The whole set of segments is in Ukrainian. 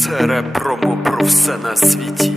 Це реп-промо про все на світі.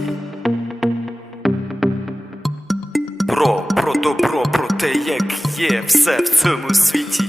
Про, про добро, про те, як є все в цьому світі.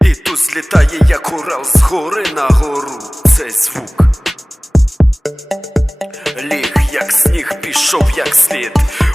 І тут злітає, як урал з гори на гору цей звук. Ліг, як сніг, пішов, як слід.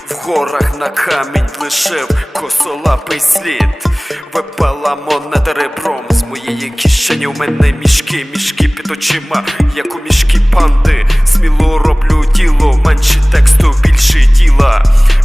В горах на камінь лишив косолапий слід. Випала монета ребром з моєї кишені. У мене мішки, мішки під очима, як у мішки панди. Сміло роблю діло, менше тексту, більше діла.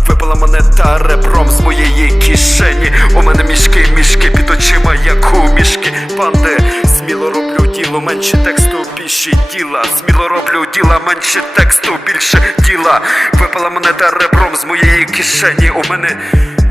Випала монета ребром з моєї кишені. У мене мішки, мішки під очима, як у мішки панди. Сміло роблю діло, менше тексту, більше діла. Сміло роблю діла, менше тексту, більше діла. Випала монета ребром з моєї кишені. У мене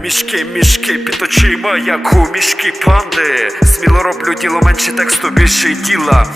мішки, мішки під очима, як у мішки панди. Сміло роблю діло, менше тексту, більше діла.